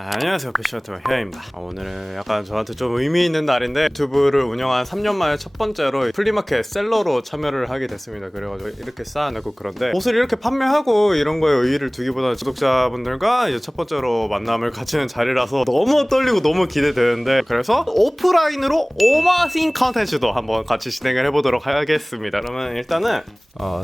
아, 안녕하세요. 패션트만 혜입니다. 아, 오늘은 약간 저한테 좀 의미 있는 날인데 유튜브를 운영한 3년 만에 첫 번째로 플리마켓 셀러로 참여를 하게 됐습니다. 그래가지고 이렇게 쌓아내고 그런데 옷을 이렇게 판매하고 이런 거에 의의를 두기보다 구독자분들과 이제 첫 번째로 만남을 갖추는 자리라서 너무 떨리고 너무 기대되는데 그래서 오프라인으로 오마싱 컨텐츠도 한번 같이 진행을 해보도록 하겠습니다. 그러면 일단은 어,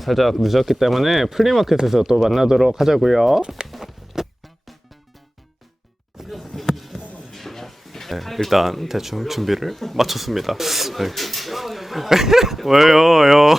살짝 늦었기 때문에 플리마켓에서 또 만나도록 하자고요 네, 일단 대충 준비를 마쳤습니다. 네. 왜요, 왜요?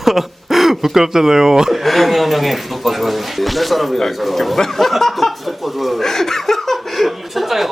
부끄럽잖아요. 형형 형의 구독과 좋아요 옛날 사람이야 이 사람 또 구독과 좋아요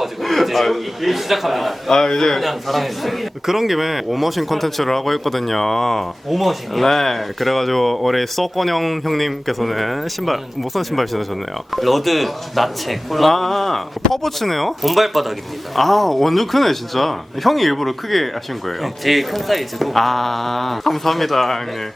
초짜여가지고 이제 일 시작합니다 아 이제 그냥 사랑해주세요 그런 김에 오머신 컨텐츠를 하고 있거든요. 오머신 네, 그래가지고 우리 쏘건영 형님께서는 신발 무슨 신발 신으셨네요? 러드 나체 콜라 아, 퍼부츠네요. 본발바닥입니다 아, 완전 크네 진짜. 형이 일부러 크게 하신 거예요? 제일 큰 사이즈고 아, 감사합니다 형님.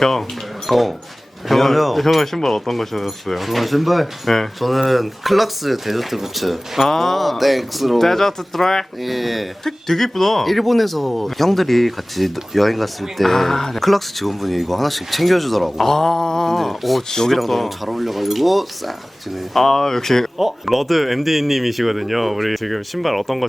형, 어 형은, 형은 신발 어떤 거 신으셨어요? 저는 신발 네. 저는 클락스 데저트 부츠 아, 땡스로 데저트 트랙. 예 되게 이쁘다. 일본에서 형들이 같이 여행 갔을 때 아, 네. 클락스 직원분이 이거 하나씩 챙겨주더라고 아, 근데 오, 진짜 여기랑 좋다. 너무 잘 어울려가지고 싹 지네 아, 역시 어 러드 MD님이시거든요. 우리 지금 신발 어떤 거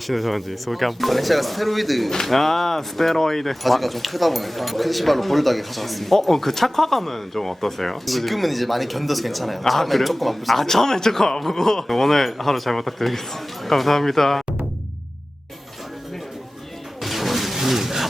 신으셨는지 소개 한번. 발렌시아가 스테로이드 아, 스테로이드. 바지가 좀 크다 보니까 큰 신발로 볼드하게 가져왔습니다 어, 어, 그 착화감은 좀 어떠세요? 지금은 이제 많이 견뎌서 괜찮아요. 아, 처음엔 그래요? 조금 수 아. 처음에 조금 아프고 오늘 하루 잘 부탁드리겠습니다. 감사합니다.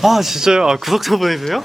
아 진짜요? 아 구독자분이세요?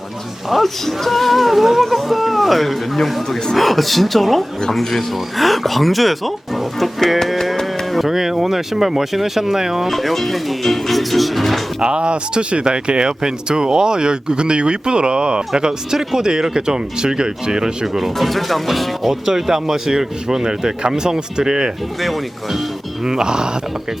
아 진짜 너무 반갑다. 몇년 구독했어요? 아 진짜로? 광주에서. 광주에서? 어떻게? 종인 오늘 신발 뭐 신으셨나요? 에어팬이 스투시. 아 스투시 나 이렇게 에어펜 2. 어, 야, 근데 이거 이쁘더라. 약간 스트릿 코드에 이렇게 좀 즐겨 입지 이런 식으로. 어쩔 때 한 번씩 어쩔 때 한 번씩 이렇게 기분 낼 때 감성 스트릿. 무대 오니까 음, 아, 오케이,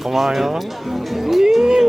고마워요.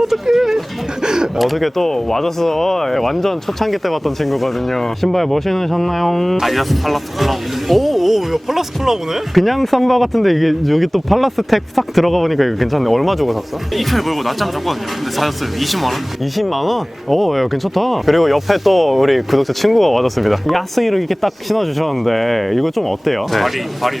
이, 어떡해. 어떻게 또 와줘서 완전 초창기 때 봤던 친구거든요. 신발 뭐 신으셨나요? 아디다스 팔라스 콜라. 오, 오, 야, 팔라스 콜라보네? 그냥 삼바 같은데 이게 여기 또 팔라스 택 싹 들어가 보니까 이거 괜찮네. 얼마 주고 샀어? 이펠 몰고 낮잠 잤거든요. 근데 사셨어요. 20만 원. 20만 원? 오, 야, 괜찮다. 그리고 옆에 또 우리 구독자 친구가 와줬습니다. 야스이로 이렇게 딱 신어주셨는데 이거 좀 어때요? 발이 발이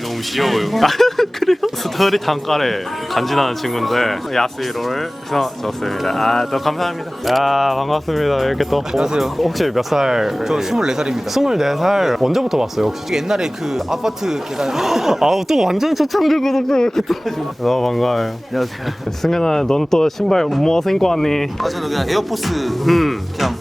너무 시려워요. 그래요? 스토리 단가래 간지나는 친구인데 야스이로를 신어줬 습니다. 아, 또 감사합니다. 야, 반갑습니다. 이렇게 또. 안녕하세요. 혹시 몇 살? 저 24살입니다. 24살. 언제부터 왔어요, 혹시? 옛날에 그 아파트 계단 아우, 또 완전 초창기 구독자 이렇게 또. 너무 반가워요. 안녕하세요. 승현아, 넌 또 신발 뭐 신고 왔니? 아 저는 그냥 에어포스 음. 그냥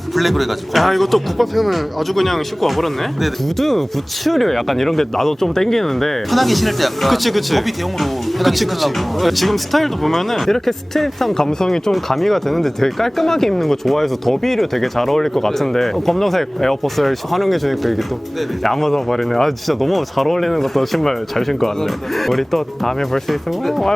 블랙으로 해가지고 야, 이거 또 국밥편을 아주 그냥 신고 와버렸네? 네네. 구두, 부츠류 약간 이런 게 나도 좀 땡기는데. 편하게 신을 때 약간 그치, 그치. 더비 대용으로 편하게 신으려고 어, 지금 스타일도 보면은 이렇게 스트릿한 감성이 좀 가미 가 되는데 되게 깔끔하게 입는 거 좋아해서 더비류 되게 잘 어울릴 것 같은데 어, 검정색 에어포스를 활용해 주니까 이게 또 네네. 야무져 버리네 아 진짜 너무 잘 어울리는 것도 신발 잘 신고 왔네 우리 또 다음에 볼 수 있으면 어, 아,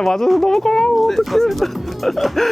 와줘서 너무 고마워 어떡해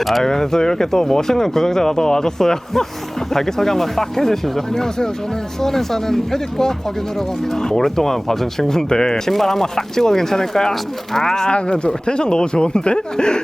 아 근데 또 이렇게 또 멋있는 구독자가 또 와줬어요 자기소개 한번 싹 해주시죠 안녕하세요. 저는 수원에 사는 패딕과 곽윤우라고 합니다. 오랫동안 봐준 친구인데 신발 한번 싹 찍어도 괜찮을까요? 아 그래도 텐션 너무 좋은데?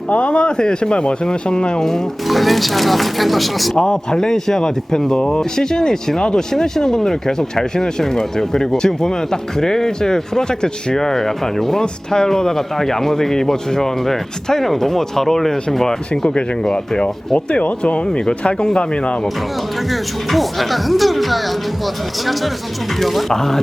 아마 제 신발 뭐 신으셨나요? 발렌시아가 디펜더 신었습니다. 아 발렌시아가 디펜더 시즌이 지나도 신으시는 분들은 계속 잘 신으시는 것 같아요 그리고 지금 보면 딱 그레일즈 프로젝트 GR 약간 이런 스타일로다가 딱 야무지게 입어주셨는데 스타일이랑 너무 잘 어울리는 신발 신고 계신 것 같아요 어때요? 좀 이거 착용감이나 뭐 그런 거 되게 좋고 약간 흔들의자에 앉은 것 같은데 지하철에서 좀 위험한? 아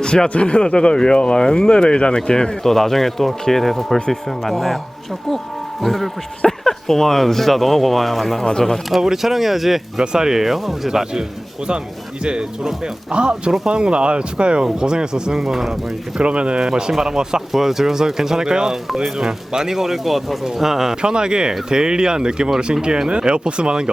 지하철에서 저거 위험한 흔들의자 느낌 또 나중에 또 기회 돼서 볼 수 있으면 만나요 어, 저꼭 오늘 뵙고 싶습니다. 고마워요 진짜 너무 고마워요 만나 맞아가지고 아 우리 촬영해야지 몇 살이에요? 혹시 나... 고3입니다. 이제 졸업해요. 아 졸업하는구나 아 축하해요 고생했어 수능 보느라고 그러면은 뭐 신발 한번 싹 보여드려서 괜찮을까요? 그냥 오늘 좀 많이 걸을 것 같아서 어, 어. 편하게 데일리한 느낌으로 신기에는 에어포스만한 게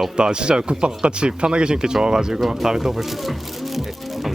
없다 진짜 국밥같이 편하게 신기 좋아가지고 다음에 또 볼 수 있어요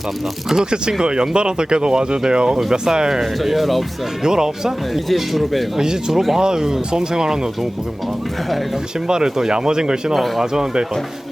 감사합니다. 구독자 친구가 연달아서 계속 와주네요. 몇 살? 저 19살. 19살? 이제 졸업해요. 이제 졸업 아유 수험 생활하는 너무 고생 많았네 신발을 또 야머진 걸 신어 와주는데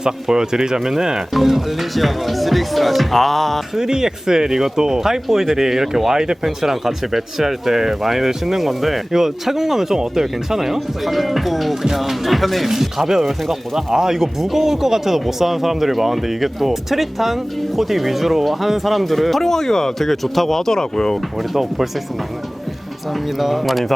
싹 보여드리자면은 발렌시아가 3X라지. 아 3XL 이것도 하이보이들이 이렇게 와이드 팬츠랑 같이 매치할 때 많이들 신는 건데 이거 착용감은 좀 어때요? 괜찮아요? 가볍고 그냥 좀 편해요. 가벼워요 생각보다 아 이거 무거울 것 같아서 못 사는 사람들이 많은데 이게 또 스트릿한 코디 위주로 하는 사람들은 활용하기가 되게 좋다고 하더라고요 우리 또 볼 수 있으면 만나요 감사합니다. 한번 인사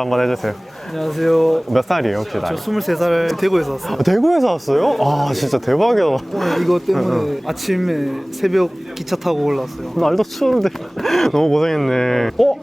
한번 해주세요 안녕하세요. 몇 살이에요 혹시 저 나이? 23살 대구에서 왔어요. 아, 대구에서 왔어요? 아 진짜 대박이다 오늘 이거 때문에 아침에 새벽 기차 타고 올라왔어요. 날도 추운데 너무 고생했네 어?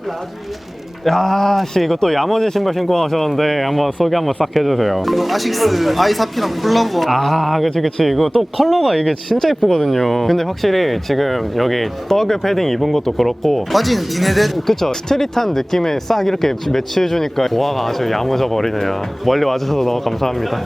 야, 씨 이거 또 야머진 신발 신고 가셨는데 한번 소개 한번 싹 해주세요. 이거 아식스 아이사피랑 콜라보. 아 그치 그치. 이거 또 컬러가 이게 진짜 예쁘거든요. 근데 확실히 지금 여기 떡을 패딩 입은 것도 그렇고. 바지는 디네댓. 그쵸. 스트릿한 느낌에 싹 이렇게 매치해주니까 조화가 아주 야무져 버리네요. 멀리 와주셔서 너무 감사합니다.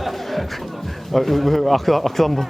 아, 왜, 악수, 악수 한 번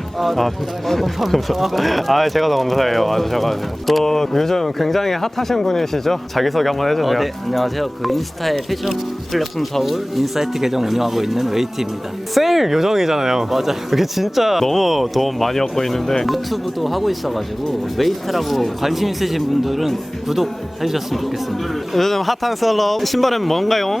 아, 감사합니다. 아, 제가 더 감사해요. 와주셔가지고. 또 요즘 굉장히 핫하신 분이시죠? 자기소개 한번 해주세요. 어, 네, 안녕하세요. 그 인스타의 패션 플랫폼 서울 인사이트 계정 운영하고 있는 웨이트입니다. 세일 요정이잖아요. 맞아요. 이게 진짜 너무 도움 많이 얻고 있는데 유튜브도 하고 있어가지고 웨이트라고 관심 있으신 분들은 구독해주셨으면 좋겠습니다. 요즘 핫한 셀럽 신발은 뭔가요?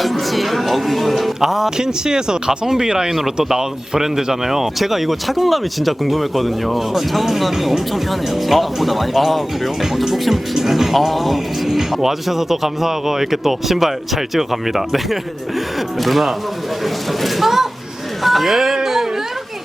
킨치 어귀 아 킨치에서 가성비 라인으로 또 나온 브랜드잖아요. 제가 이거 착용감이 진짜 궁금했거든요. 착용감이 엄청 편해요. 생각보다 많이 아, 편해요. 그래요? 먼저 폭신폭신해서 너무 좋습니다. 와주셔서 또 감사하고 이렇게 또 신발 잘 찍어 갑니다. 네. 누나. 예.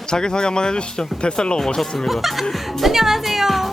자기소개 한번 해주시죠. 데셀러 오셨습니다. 안녕하세요.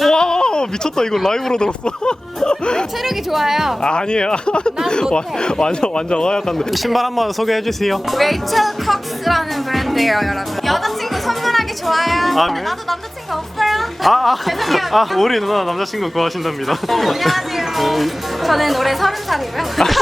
키위입니다. 와 미쳤다 이거 라이브로 들었어. 체력이 좋아요. 아, 아니에요. 난 못해. 와, 완전 완전 어약한데 신발 한번 소개해 주세요. 레이첼 칵스라는 브랜드예요, 여러분. 여자친구 선물하기 좋아요. 아, 네? 나도 남자친구 없어요. 아, 죄송해요. 아, 아 우리 누나 남자친구 구하신답니다. 안녕하세요. 저는 올해 서른 살이고요.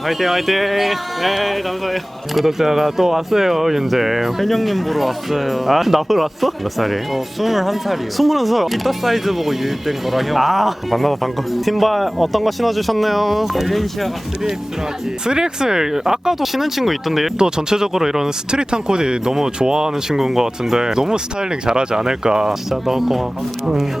화이팅 화이팅. 네 감사해요. 구독자가 또 왔어요 윤재. 현영님 보러 왔어요. 아 나보러 왔어? 몇 살이에요? 어, 21살이요. 스물한 살. 피터 사이즈 보고 유입된 거랑 형. 아 만나서 반가. 신발 어떤 거 신어주셨나요? 발렌시아가 3X라지. 3XL 아까도 신은 친구 있던데 또 전체적으로 이런 스트릿한 코디 너무 좋아하는 친구인 것 같은데 너무 스타일링 잘하지 않을까 진짜 너무 고마워 음.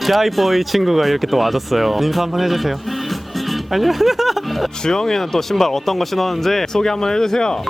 피아이보이 친구가 이렇게 또 와줬어요 인사 한번 해주세요 안녕 주영이는 또 신발 어떤 거 신었는지 소개 한번 해주세요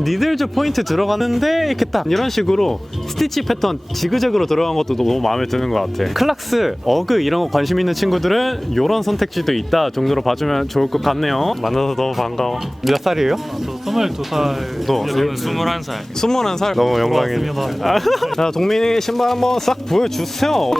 니들즈 포인트 들어가는데 이렇게 딱 이런 식으로 스티치 패턴 지그재그로 들어간 것도 너무 마음에 드는 것 같아. 클락스, 어그 이런 거 관심 있는 친구들은 이런 선택지도 있다 정도로 봐주면 좋을 것 같네요. 만나서 너무 반가워. 몇 살이에요? 저 22살. 너 21살. 21살? 너무 영광이네. 아, 자 동민이 신발 한번 싹 보여주세요.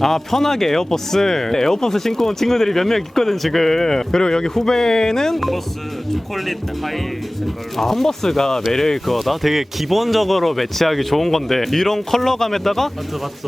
아 편하게 에어포스. 에어포스 신고 온 친구들이 몇 명 있거든 지금. 그리고 여기 후배는? 버스 초콜릿 하이 색깔로. 아, 컨버스 가 매력이 그거다. 되게 기본적으로 매치하기 좋은 건데 이런 컬러감에다가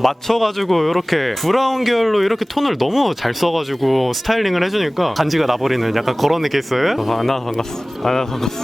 맞춰가지고 이렇게 브라운 계열로 이렇게 톤을 너무 잘 써가지고 스타일링을 해주니까 간지가 나버리는 약간 그런 느낌 있어요. 아, 나 반갑어. 아, 나 반갑어.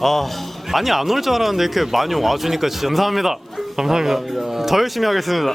아, 아니 안 올 줄 알았는데 이렇게 많이 와주니까 진짜 감사합니다. 감사합니다. 더 열심히 하겠습니다.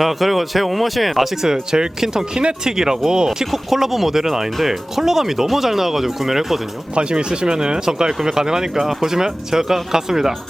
아 그리고 제 오머신 아식스 젤 퀸턴 키네틱이라고 키코 콜라보 모델은 아닌데 컬러감이 너무 잘 나와가지고 구매를 했거든요. 관심 있으시면은 정가에 구매 가능하니까 보시면 제가 갔습니다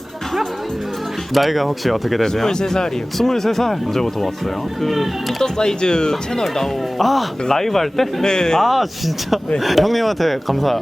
나이가 혹시 어떻게 되세요? 23살이요. 23살 언제부터 왔어요? 그 피터 사이즈 채널 나오. 아 라이브 할 때? 네. 아 진짜? 형님한테 감사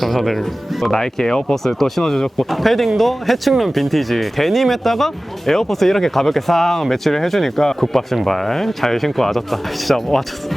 감사드립니다 또 나이키 에어포스 또 신어주셨고 패딩도 해칭룸 빈티지 데님에다가 에어포스 이렇게 가볍게 싹 매치를 해주니까 국밥 신발 잘 신고 와줬다 진짜 와줬어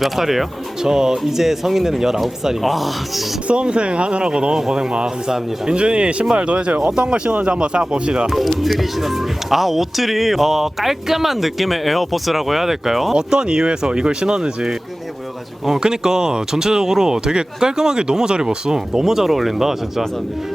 몇 살이에요? 저 이제 성인 되는 19살입니다. 아 진짜 수험생 하느라고 너무 고생 많아 감사합니다. 민준이 신발 도대체 어떤 걸 신었는지 한번 싹 봅시다 오트리 신었습니다. 아 오트리 어, 깔끔한 느낌의 에어포스라고 해야 될까요? 어떤 이유에서 이걸 신었는지 끈해 보여가지고. 어 그니까 전체적으로 되게 깔끔하게 너무 잘 입었어 너무 잘 어울린다 진짜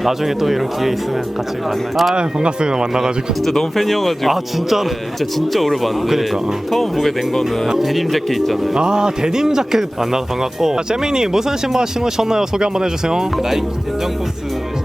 나중에 또 이런 기회 있으면 같이 만나요 아 반갑습니다 만나가지고 진짜 너무 팬이어가지고. 아, 진짜로? 네, 진짜 진짜 오래 봤는데. 그러니까, 어. 처음 보게 된 거는 데님 재킷 있잖아요. 아 데님 자켓 만나서 반갑고 아, 재민이 무슨 신발 신으셨나요? 소개 한번 해주세요 나이키 된장 코스 신었고요.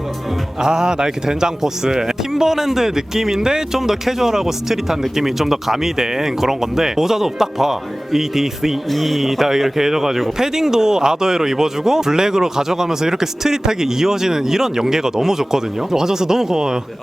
아 나이키 된장 포스. 팀버랜드 느낌인데 좀 더 캐주얼하고 스트릿한 느낌이 좀 더 가미된 그런 건데 모자도 딱 봐. E D C E 다 이렇게 해줘가지고. 패딩도 아더에로 입어주고 블랙으로 가져가면서 이렇게 스트릿하게 이어지는 이런 연계가 너무 좋거든요. 와줘서 너무 고마워요. 네,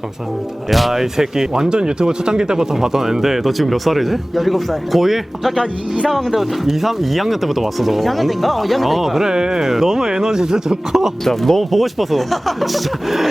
감사합니다. 야 이 새끼. 완전 유튜브 초창기 때부터 봤던 애인데 너 지금 몇 살이지? 17살. 고1? 저기 한 2, 3학년 때부터. 2, 3, 2학년 때부터 왔어 너 2학년 때인가? 어 2학년 때인가 어 그래. 너무 에너지도 좋고. 진짜 너무 보고 싶어서. 진짜.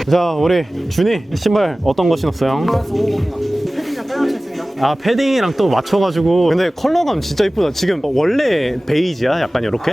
자 우리 준이 신발 어떤 거 신었어요? 아 패딩이랑 또 맞춰가지고. 근데 컬러감 진짜 이쁘다. 지금 원래 베이지야? 약간 이렇게?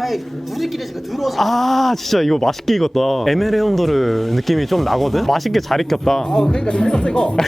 우리끼리 지금 들어서. 아 진짜 이거 맛있게 익었다. 에메레온도르 느낌이 좀 나거든? 맛있게 잘 익혔다. 그러니까 잘 익었어 이거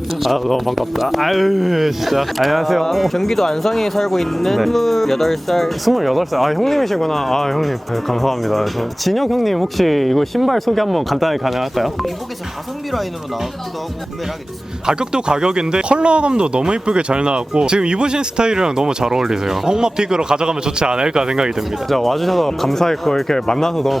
아 너무 반갑다. 아유 진짜. 안녕하세요. 경기도 안성에 살고 있는 네. 28살. 28살. 아 형님이시구나. 아 형님. 네, 감사합니다. 저 진혁 형님 혹시 이거 신발 소개 한번 간단하게 가능할까요? 미국에서 가성비 라인으로 나왔기도 하고 구매를 하게 됐습니다. 가격도 가격인데 컬러감도 너무 이쁘게 잘 나왔고 지금 입으신 스타일이랑 너무 잘 어울리세요. 홍마픽으로 가져가면 좋지 않을까 생각이 듭니다. 진짜 와주셔서 감사했고 이렇게 만나서 너무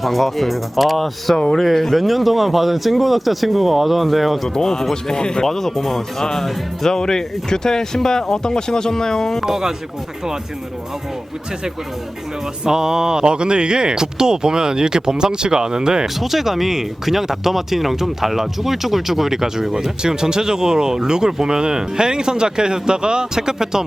반가웠습니다. 아 진짜 우리 몇 년 동안 봐준 찐구독자 친구가 와줬는데요. 저 너무 보고 싶었는데. 와줘서 고마워 진짜 자 우리 규태 신발 어떤 거 신어줬나요? 떠가지고 닥터 마틴으로 하고 무채색으로 꾸며봤어. 아, 아 근데 이게 굽도 보면 이렇게 범상치가 않은데 소재감이 그냥 닥터 마틴이랑 좀 달라 쭈글쭈글쭈글이 가지고거든 지금 전체적으로 룩을 보면은 해링선 자켓에다가 체크 패턴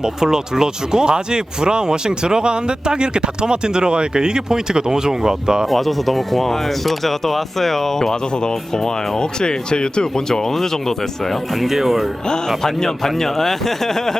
머플러 둘러주고 바지 브라운 워싱 들어가는데 딱 이렇게 닥터 마틴 들어가니까 이게 포인트가 너무 좋은 것 같다 와줘서 너무 고마워 구독자가 또 왔어요 와줘서 너무 고마워요 혹시 제 유튜브 본 지 어느 정도 됐어요? 반개월. 아, 반년 반년.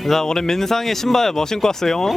자 오늘 민상이 신발 뭐 신고 왔어요?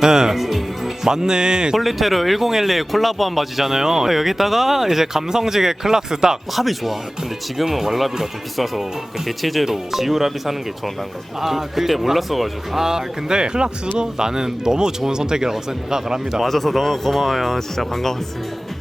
네. 맞네. 폴리테르 1011 콜라보한 바지잖아요. 여기다가 이제 감성지게 클락스 딱. 합이 좋아. 근데 지금은 월라비가 좀 비싸서 그 대체제로 지우라비 사는 게 저는 나은 것 같아요. 아, 그, 때 몰랐어가지고. 아 근데 클락스도 나는 너무 좋은 선택이라고 생각을 합니다. 맞아서 너무 고마워요. 진짜 반가웠습니다. 아 씨,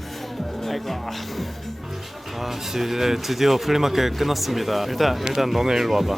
이제 드디어 플리마켓 끝났습니다. 일단 일단 너네 일로 와봐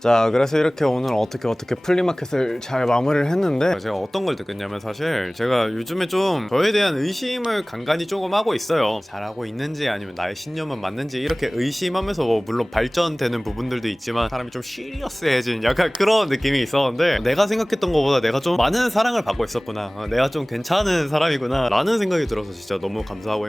자 그래서 이렇게 오늘 어떻게 어떻게 플리마켓을 잘 마무리를 했는데 제가 어떤 걸 느꼈냐면 사실 제가 요즘에 좀 저에 대한 의심을 간간히 조금 하고 있어요. 잘하고 있는지 아니면 나의 신념은 맞는지 이렇게 의심하면서 뭐 물론 발전되는 부분들도 있지만 사람이 좀 시리어스해진 약간 그런 느낌이 있었는데 내가 생각했던 것보다 내가 좀 많은 사랑을 받고 있었구나. 어, 내가 좀 괜찮은 사람이구나 라는 생각이 들어서 진짜 너무 감사하고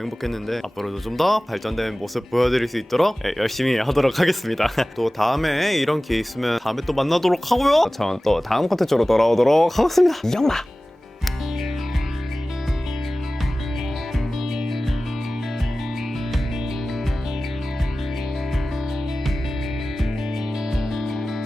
행복했는데 앞으로도 좀 더 발전된 모습 보여드릴 수 있도록 예, 열심히 하도록 하겠습니다. 또 다음에 이런 기회 있으면 다음에 또 만나도록 하고요. 저는 또 다음 컨텐츠로 돌아오도록 하겠습니다. 이영마